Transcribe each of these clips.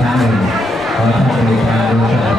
ครั้งหนึ่งขอท่านบริการดูแ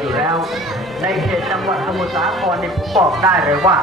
สิมงคลอยู่แล้ว ในเขตจังหวัดสมุทรสาครนี่ผมบอกได้เลยว่า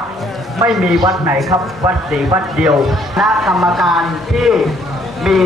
ไม่มีวัดไหนครับวัดสีวัดเดียวคณะกรรมการที่มี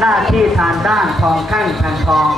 หน้าที่ทางด้านทองแท่งแผ่นทอง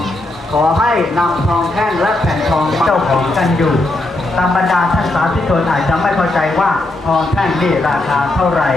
ขอให้นำทองแท่งและแผ่นทองมาเจ้าของกันอยู่ตามบรรดาท่านสาธุชนอาจจะไม่เข้าใจว่าทองแท่งนี่ราคาเท่าไหร่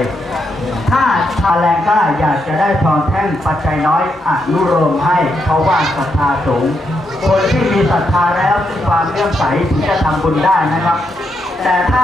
ถ้าชาแรงกล้าอยากจะได้ทองแท่งปัจจัยน้อยอนุโลมให้เพราะว่าศรัทธาสูง คนที่มีศรัทธาแล้วซึ่งความเลื่อมใสถึงจะทำบุญได้นะครับ แต่ถ้า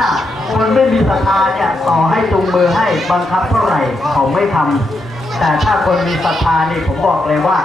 คนไม่มีศรัทธาเนี่ยต่อให้จูงมือให้บังคับเท่าไหร่เขาไม่ทำแต่ถ้าคนมีศรัทธานี่ผมบอกเลยว่า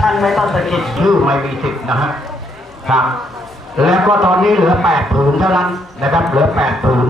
ท่านไม่ต้องสะกิดชื่อไม่มีสิทธิ์นะฮะครับ แล้วก็ตอนนี้เหลือแปดผืนเท่านั้นนะครับเหลือแปดผืน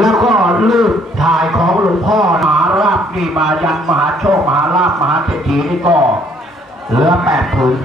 แล้วก็ลูกถ่ายของหลวงพ่อมหาราบนี่มายันมหาโชคมหาราบมหาเศรษฐีนี่ก็เหลือแปดผืน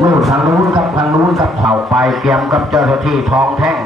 นู่นทางนู้นครับทางนู้นกับเผาไปเตรียมกับเจ้าหน้าที่ทองแท่ง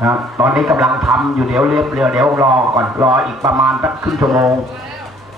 นะครับตอนนี้กำลังทำอยู่เดี๋ยวเรียบเรียวเดี๋ยวรอก่อนรออีกประมาณสักครึ่งชั่วโมง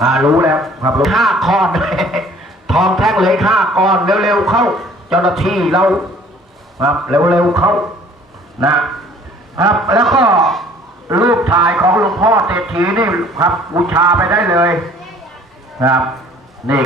อ่ารู้แล้วครับรู้ห้าก้อนทองแท่งเลยห้าก้อนเร็วๆเข้า เจ้าหน้าที่เราครับเร็วๆเข้านะ ครับ แล้วก็รูปถ่ายของหลวงพ่อเศรษฐีนี่ครับบูชาไปได้เลยครับ นี่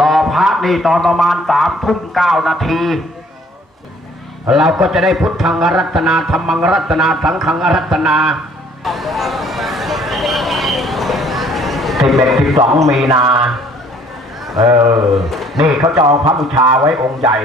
รอพระนี่ตอนประมาณสามทุ่มเก้านาทีเราก็จะได้พุทธังรัตนาธรรมังรัตนาสังฆังรัตนาสิบเอ็ดสิบสองมีนา เออ นี่เขาจอาพระบูชาไว้องค์ใหญ่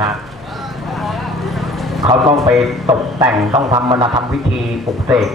นะ เขาต้องไปตกแต่งต้องทำมันทำพิธีปลุกเสก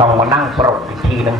ต้องมานั่งปรกอีกทีหนึ่ง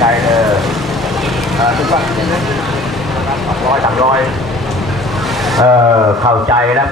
ใจเออเออทุกวันร้อยสามร้อยเออเข้าใจแล้ว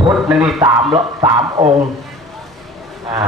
ชุดหนึงนี่สามละสามองค์ อ่า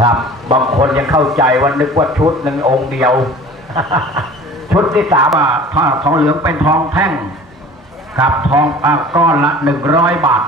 ครับ บางคนยังเข้าใจว่านึกว่าชุดหนึ่งองค์เดียว ชุดที่สามอะถ้าทองเหลืองเป็นทองแท่งครับทองอก้อนละหนึ่งร้อยบาท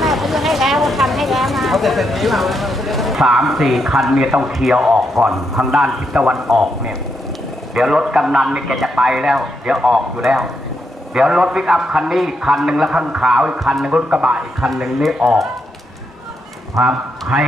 แม่ซื้อให้แล้วทำให้แล้วนะ สี่คันเนี่ยต้องเคลียร์ออกก่อน ทางด้านทิศตะวันออกเนี่ย เดี๋ยวรถกำนันเนี่ยแกจะไปแล้ว เดี๋ยวออกอยู่แล้ว เดี๋ยวรถวิกอัพคันนี้อีกคันหนึ่งแล้วข้างขาวอีกคันหนึ่งรถกระบะอีกคันหนึ่งนี่ออก ครับให้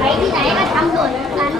ไปที่ไหนก็ทำด่วนกัน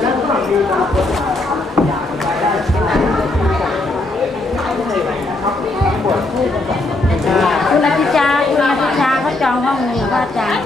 คุณอธิชาคุณอธิชาเขาจอง ห้องหนึ่งว่าอาจารย์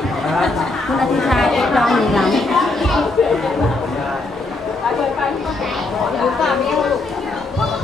คุณอธิชาติดลองหนึ่งหลัง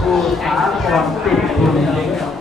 ผู้สาครติดคุณ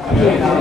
ที่เรา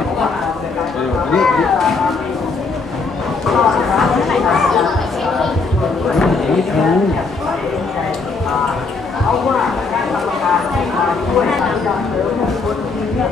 เอาว่าคณะกรรมการที่มาช่วยกันจัดเสริมมงคลทีเนี่ย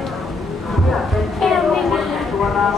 เพื่อเป็นเกียรติมงคลตัวเรา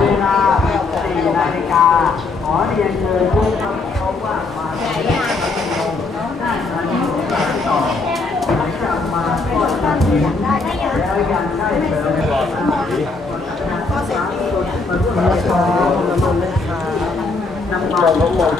เวลา4นาฬิกาขอเรียนเชิญทุกท่านเขาว่ามาได้ด้านนั้นต่อหลังจากมาก็จะมีแล้วยังได้เสริมก็เสร็จมาร่วมรับชม นำมาทั้งหมด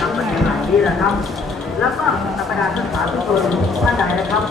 นำมาในไหนนี้นะครับ แล้วก็ธรรมดาทั้งสามคนท่านใดนะครับ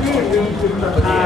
ที่มีจิตศรัทธา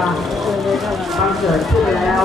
บังเกิดขึ้นแล้ว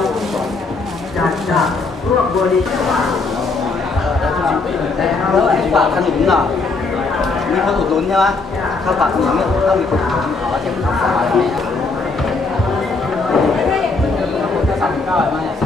จัดจะรวมบริจาคแต่แล้วไอ้ฝากขนุนน่ะมีข้าวอุดหนุนใช่ไหมข้าวฝากขนุนเนี่ยต้องมีคนอุดหนุนขอเจ็บข้าวฝา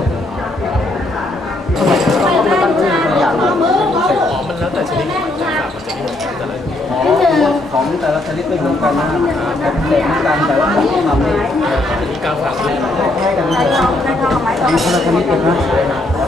ก อะไรเนี่ยสั่งก้าวมาเนี่ยตั้งชื่ออย่างละของแต่ละชนิดไม่เหมือนกันนะแต่เหมือนกันแต่ว่าของที่ทำนี่การฝากเลยแค่กันเลยมีคนละชนิดเองนะ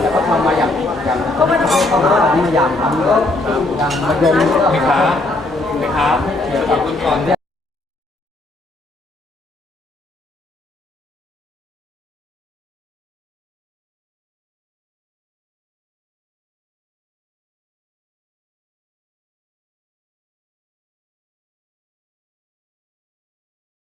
แล้วก็ทำมาอย่างอย่างก็ไม่ต้องเอาก็แบบนี้มาอย่างทำก็อย่างมาเดินไม่ค้า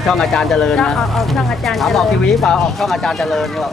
ออกช่องอาจารย์เจริญก็นะเอาเอาช่างอาจารย์ถามเจออกริทีญวีเปล่าออกช่องอาจารย์เจริญก็บอก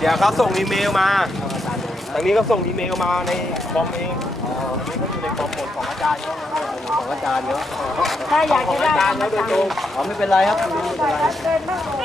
เดี๋ยวเขาส่งอีเมลมาทางนี้ก็ส่งอีเมลมาในคอมเองอันนี้ก็อยู่ในคอมหมดของอาจารย์เขาของอาจารย์เยอะถ้าอยากจะได้อาจารย์เขาโดยตรงอ๋อไม่เป็นไรครับไม่เป็นไร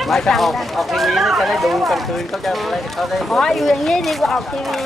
ไม่ถ้าออกออกทีวีนี่จะได้ดูกลางคืนเขาจะอะไรเขาได้ขออยู่อย่างนี้ดีกว่าออกทีวี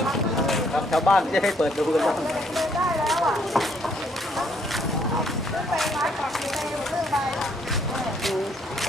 ครับชาวบ้านจะได้เปิดดูกันบ้าง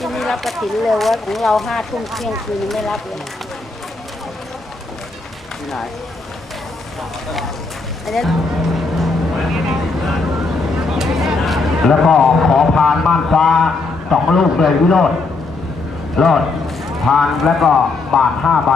ที่นี่รับกระถินเร็วว่าของเราห้าทุ่มเที่ยงคืนยังไม่รับเลยที่ไหนอันนี้แล้วก็ขอพานม่านฟ้าสองลูกเลยวิโรดโรดพานแล้วก็บาทห้าใบ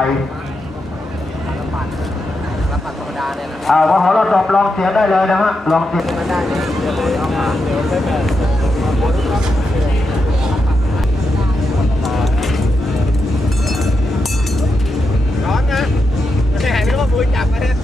อ่าวันหอเราจบลองเสียงได้เลยนะฮะ ลองเสีย นะแหมไม่รู้ว่าปืนจับมาเนี่ย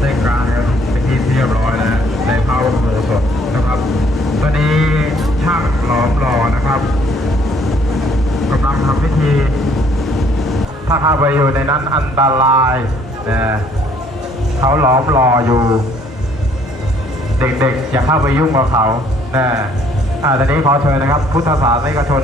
ได้กางแล้วเป็นที่เรียบร้อยแล้วในเผาโมสดนะครับ ตอนนี้ช่างหลอมหล่อนะครับกำลังทำพิธี ถ้าเข้าไปอยู่ในนั้นอันตรายนะเขาหลอมหล่ออยู่ เด็กๆ อย่าเข้าไปยุ่งกับเขานะอ่าตอนนี้ขอเชิญนะครับ พุทธศาสนิกชน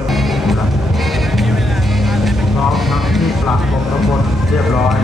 ร้อมทั้งที่ปลักลงน้ำมดเรียบร้อย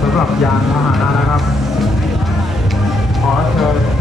สำหรับยานพาหนะนะครับ ขอเชิญ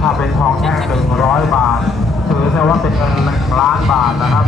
ถ้าเป็นทองแท่งหนึ่งร้อยบาท ถือซะว่าเป็นเงินหนึ่งล้านบาทนะครับ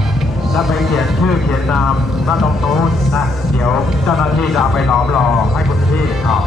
แล้วไปเขียนชื่อเขียนนามนั่นตรงนู้นนะ เดี๋ยวเจ้าหน้าที่จะไปล้อมรอให้คุณพี่ออก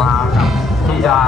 มากับพี่ดา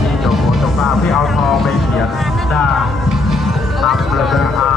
พี่โจโจมาพี่เอาทองไปเขียนได้านำเรืออา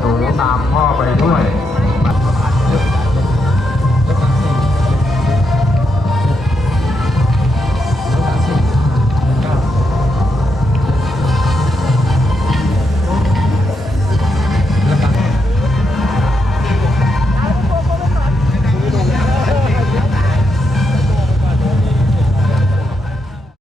หนูตามพ่อไปด้วย